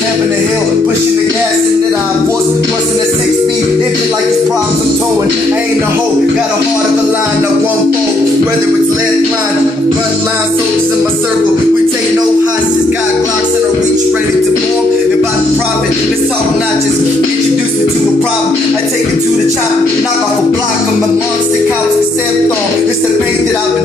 it's heaven or hell. Pushing the gas in that I force, thrusting at six feet. It like it's problems I'm towing, I ain't a hoe. Got a heart of a line, I won't fold. Whether it's lead line, front line soldiers in my circle. We take no hostages, got glocks in a reach ready to form. About the profit, let's talk not just introduce me to a problem. I take it to the chopper, knock off a block of my monster couch, except on. It's the pain that I've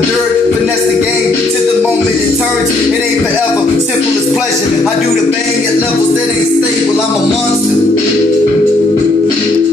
endured, finesse the game to the moment it turns. It ain't forever, simple as pleasure. I do the bang levels that ain't stable. I'm a monster.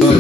Uh,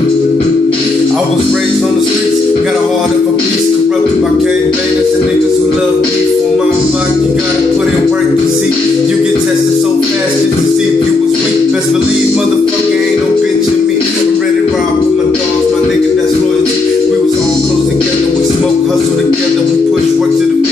I was raised on the streets, got a heart of a beast, corrupted by gangbangers and niggas who love beef. On my block, you gotta put in work to see. You get tested so fast just to see if you was weak. Best believe, motherfucker, ain't no bitch in me. I'm ready to rob with my dogs, my nigga, that's loyalty. We was all close together, we smoke, hustle together, we push work to the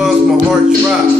my heart dropped.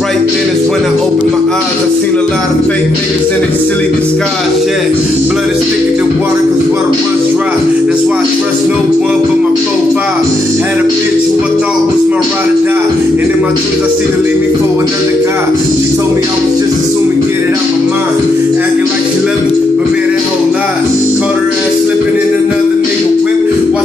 Right then is when I opened my eyes. I seen a lot of fake niggas in their silly disguise. Yeah, blood is thicker than water, cause water runs dry. That's why I trust no one but my profile. Had a bitch who I thought was my ride or die. And in my dreams, I see her leave me for another guy. She told me I was just assuming, get it out my mind. Acting like she loved me, but man, that whole lie. Caught her ass slipping in another nigga whip. While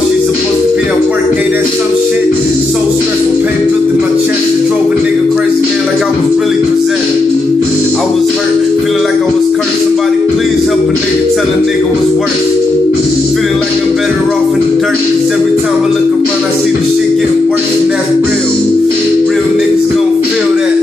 she supposed to be at work, ain't that some shit? So stressful, I was hurt, feeling like I was cursed. Somebody please help a nigga, tell a nigga what's worse. Feeling like I'm better off in the dirt. Cause every time I look around, I see the shit getting worse, and that's real. Real niggas gon' feel that.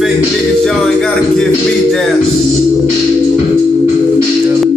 Fake niggas, y'all ain't gotta give me that. We've